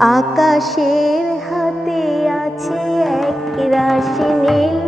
আকাশের হাতে আছে এক রাশি নীল।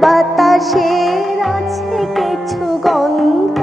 বাতাসের আছে কিছু গন্ধ।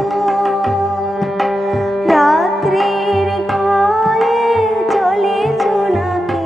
রাত্রির গায়ে চলে জোনাকে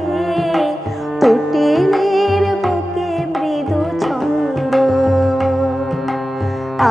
তুটিলের বুকে মৃদু ছন্দ।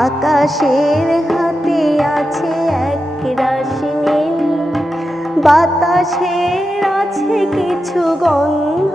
আকাশের হাতে আছে এক রাশি নীল। বাতাসের আছে কিছু গন্ধ।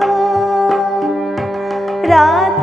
রাত্রির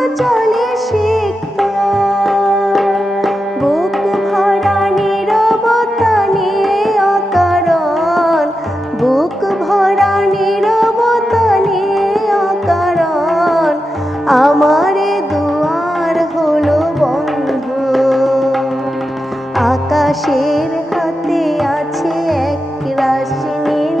আকাশের হাতে আছে এক রাশি নীল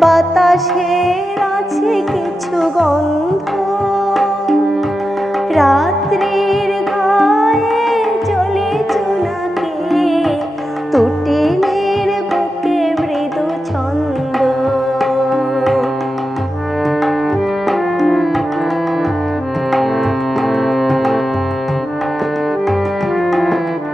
বাতাসের আছে কিছু গন্ধ।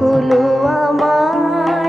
হলো আমার।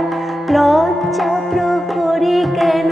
লজ্জা প্রহরী কেন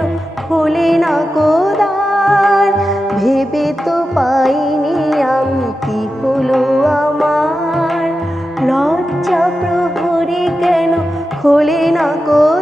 খুলে না কোদার ভেবে তো পাইনি আমি কি হলো আমার। লজ্জা প্রহরী কেন খুলে না গোদার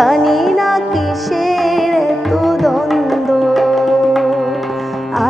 জানি না কিসের তো দ্বন্দ্ব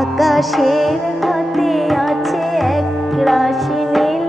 আকাশের হাতে আছে এক রাশি নীল,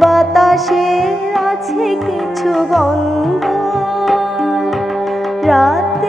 বাতাসের আছে কিছু গন্ধ। রাত